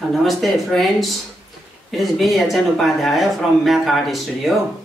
Namaste friends, it is me Achan Upadhyaya from Math Art Studio.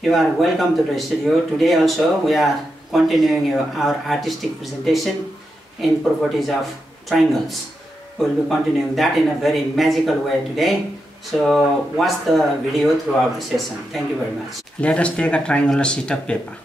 You are welcome to the studio. Today also we are continuing our artistic presentation in properties of triangles. We will be continuing that in a very magical way today. So watch the video throughout the session. Thank you very much. Let us take a triangular sheet of paper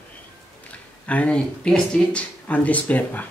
and paste it on this paper.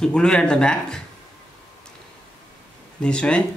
Glue at the back this way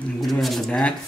glue on the back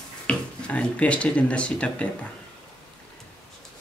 and paste it in the sheet of paper.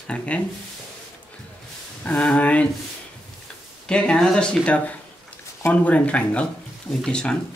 Okay? And take another sheet of congruent triangle with this one.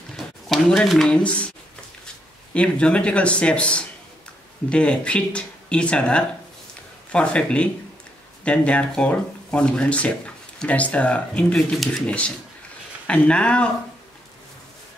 Congruent means if geometrical shapes they fit each other perfectly then they are called congruent shape. That's the intuitive definition. And now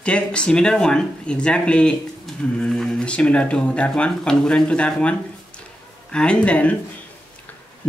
take similar one exactly um, similar to that one congruent to that one and then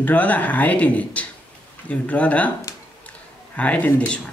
draw the height in it. You draw the height in this one.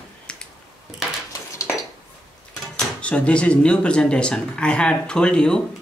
So this is new presentation. I had told you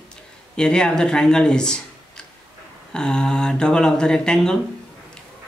area of the triangle is uh, double of the rectangle.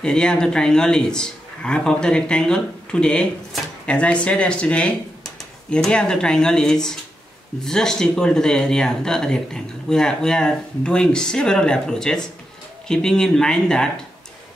Area of the triangle is half of the rectangle. Today as I said yesterday area of the triangle is just equal to the area of the rectangle. We are, we are doing several approaches keeping in mind that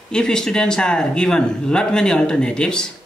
if students are given lot many alternatives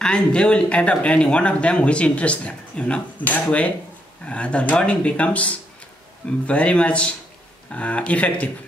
and they will adopt any one of them which interests them you know that way uh, the learning becomes very much uh, effective.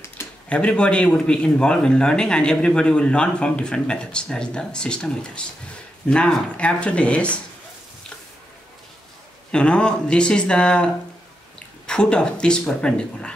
Everybody would be involved in learning and everybody will learn from different methods. That is the system with us. Now after this you know this is the foot of this perpendicular.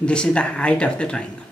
This is the height of the triangle.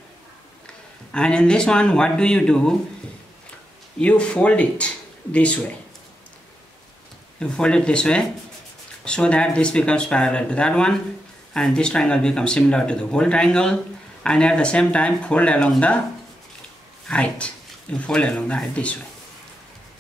And in this one what do you do? You fold it this way. You fold it this way so that this becomes parallel to that one and this triangle becomes similar to the whole triangle and at the same time fold along the height. You fold along the height this way.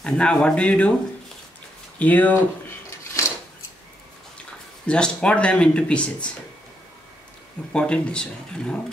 And now what do you do? You just cut them into pieces. You cut it this way you know.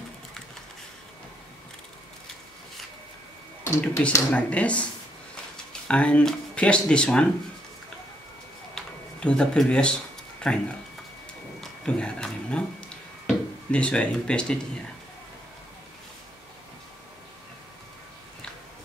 Into pieces like this. And paste this one to the previous triangle together you know. This way you paste it here.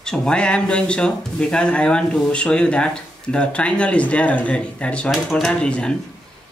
So why I am doing so? Because I want to show you that the triangle is there already. That is why for that reason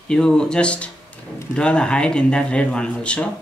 you just draw the height in that red one also.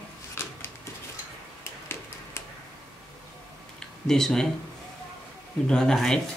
This way you draw the height.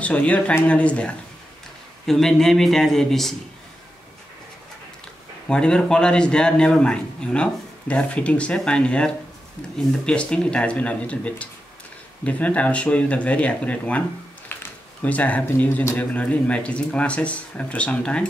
So your triangle is there. You may name it as ABC whatever color is there never mind you know. They are fitting shape and here in the pasting it has been a little bit different. I will show you the very accurate one which I have been using regularly in my teaching classes after some time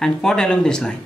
and cut along this line?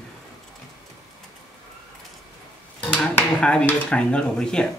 Now you have your triangle over here.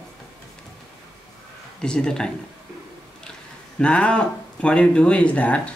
This is the triangle. Now what you do is that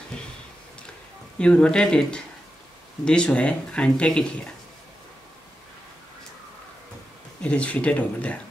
you rotate it this way and take it here. It is fitted over there.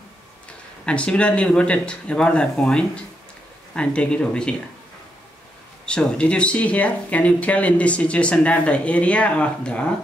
And similarly you rotate about that point and take it over here so did you see here? Can you tell in this situation that the area of the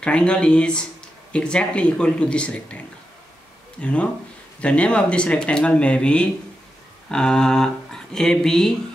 triangle is exactly equal to this rectangle? You know, the name of this rectangle may be uh, AB.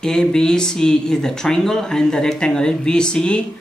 ABC is the triangle and the rectangle is BC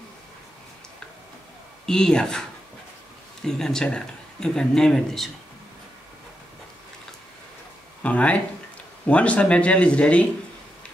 EF. You can say that. You can name it this way. Alright. Once the material is ready,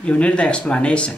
you need the explanation.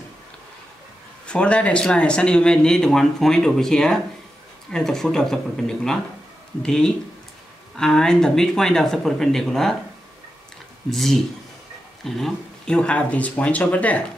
For that explanation, you may need one point over here at the foot of the perpendicular, D, and the midpoint of the perpendicular, G. You know, you have these points over there.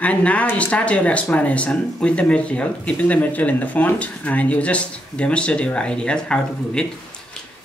And now you start your explanation with the material, keeping the material in the font, and you just demonstrate your ideas how to prove it.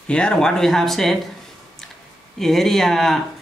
Here, what we have said, area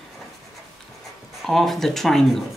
of the triangle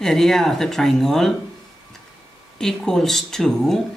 area of the triangle equals to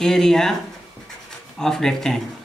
area of rectangle.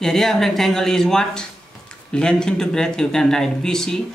Area of rectangle is what? Length into breadth you can write BC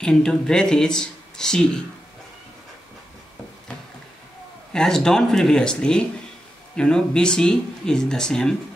into breadth is CE. As done previously, you know BC is the same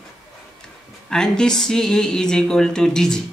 and this CE is equal to DG.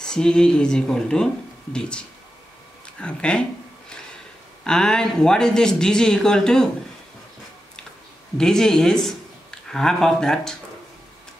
CE is equal to DG. Okay. And what is this DG equal to? DG is half of that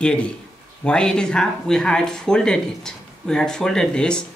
AD. Why it is half? We had folded it. We had folded this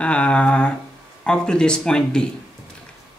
uh, up to this point D.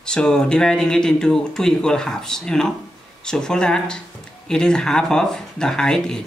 So dividing it into two equal halves, you know. So for that, it is half of the height AD.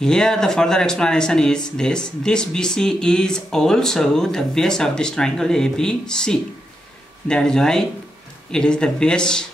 Here the further explanation is this. This BC is also the base of this triangle ABC. That is why it is the base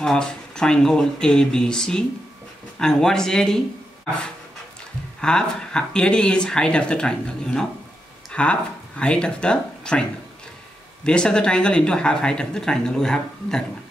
of triangle ABC. And what is AD? Half. Half AD is height of the triangle, you know. Half height of the triangle. Base of the triangle into half height of the triangle. We have that one.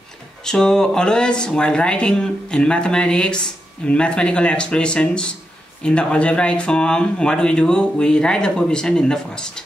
So always while writing in mathematics, in mathematical expressions, in the algebraic form, what we do? We write the coefficient in the first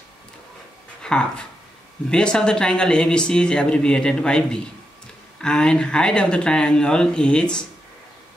half. Base of the triangle ABC is abbreviated by B and height of the triangle is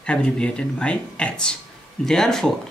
abbreviated by H. Therefore,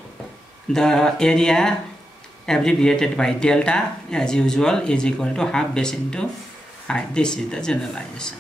the area abbreviated by delta as usual is equal to half base into height. This is the generalization.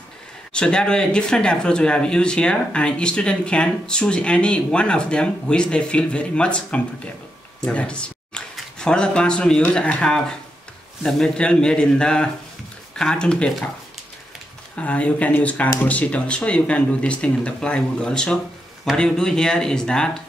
So that way different approach we have used here and student can choose any one of them which they feel very much comfortable. That is. For the classroom use I have the material made in the cartoon paper. Uh, you can use cardboard sheet also. You can do this thing in the plywood also. What you do here is that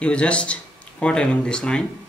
you just cut along this line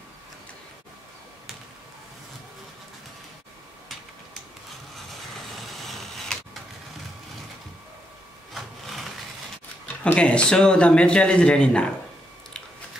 okay so the material is ready now.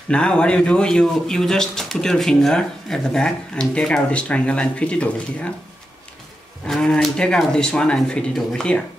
Now what you do you you just put your finger at the back and take out this triangle and fit it over here. And take out this one and fit it over here.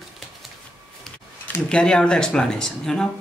You carry out the explanation you know.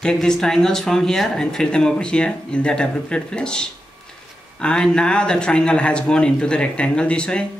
Take these triangles from here and fit them over here in that appropriate place. And now the triangle has gone into the rectangle this way.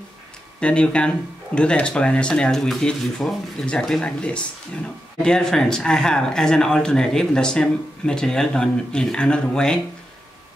Then you can do the explanation as we did before exactly like this you know. Dear friends i have as an alternative the same material done in another way.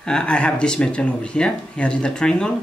Uh, i have this material over here. Here is the triangle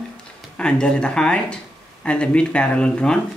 and there is the height and the mid parallel drawn.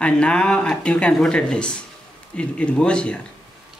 And now uh, you can rotate this. It, it goes here.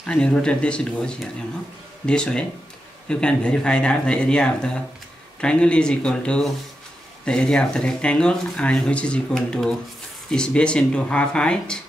And you rotate this it goes here you know this way. You can verify that the area of the triangle is equal to the area of the rectangle and which is equal to this base into half height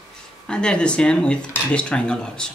and that's the same with this triangle also.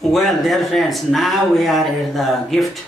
Well dear friends, now we are at the gift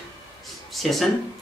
session.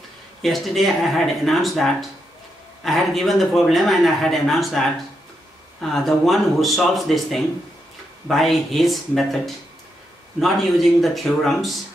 Yesterday I had announced that I had given the problem and I had announced that uh, the one who solves this thing by his method, not using the theorems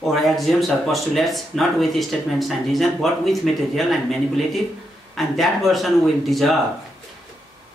or axioms or postulates, not with statements and reason, but with material and manipulative, and that person will deserve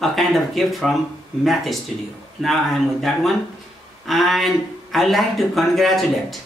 a kind of gift from Math Studio. Now I am with that one and I like to congratulate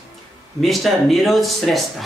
Mr. Niroj Shrestha.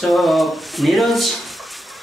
So Niroj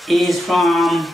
is from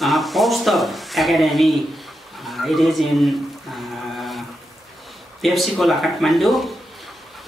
uh, Academy. Uh, it is in uh, Pepsicola, Kathmandu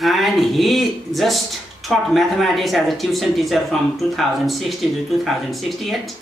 and he just taught mathematics as a tuition teacher from 2060 to 2068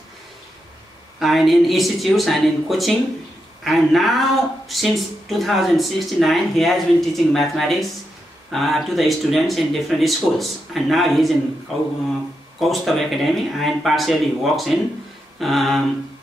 and in institutes and in coaching and now since 2069 he has been teaching mathematics uh, to the students in different schools and now he is in uh, Academy and partially works in um,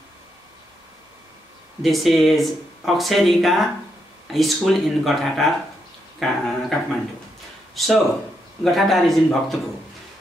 this is Aksarika school in Gatthaghar, Kathmandu. So Gatthaghar is in Bhaktapur.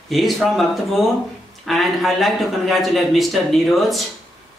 He is from Bhaktapur and I'd like to congratulate Mr. Niroj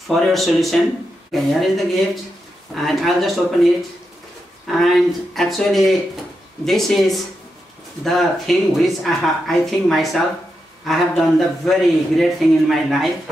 for your solution. Okay, here is the gift and I'll just open it and actually this is the thing which I, I think myself I have done the very great thing in my life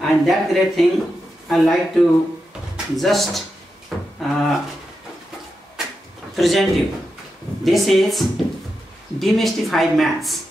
and that great thing I like to just uh, present you. This is Demystify Maths.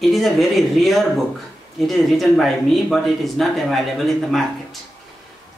It is a very rare book. It is written by me, but it is not available in the market.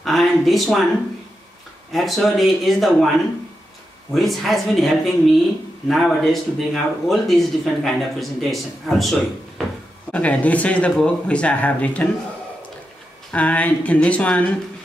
And this one actually is the one which has been helping me nowadays to bring out all these different kind of presentation. I'll show you. Okay, this is the book which I have written. And in this one,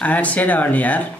I had said earlier,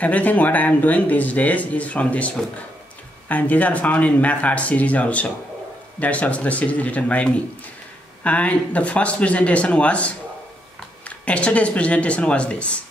everything what I am doing these days is from this book. And these are found in Math Art series also. That's also the series written by me. And the first presentation was, yesterday's presentation was this.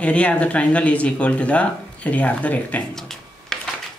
Area of the triangle is equal to the area of the rectangle.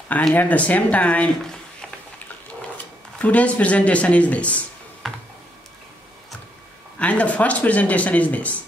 And at the same time, today's presentation is this. And the first presentation is this.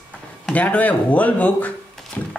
That way whole book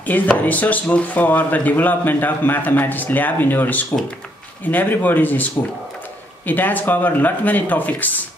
is the resource book for the development of mathematics lab in your school, in everybody's school. It has covered lot many topics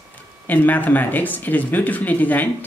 in mathematics. It is beautifully designed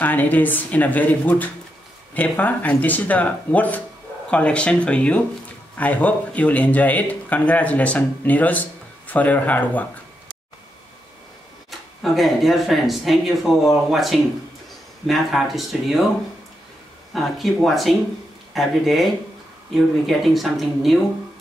and it is in a very good paper and this is the worth collection for you. I hope you will enjoy it. Congratulations Niroj for your hard work. Okay, dear friends, thank you for watching Math Art Studio. Uh, keep watching every day. You will be getting something new,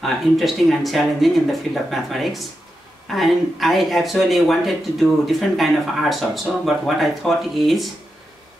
uh, interesting and challenging in the field of mathematics. And I actually wanted to do different kind of arts also, but what I thought is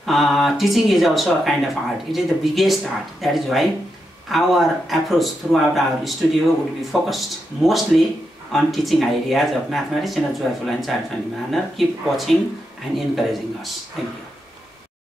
uh, teaching is also a kind of art. It is the biggest art. That is why our approach throughout our studio would be focused mostly on teaching ideas of mathematics in a joyful and child-friendly manner. Keep watching and encouraging us. Thank you.